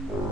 Mm-hmm.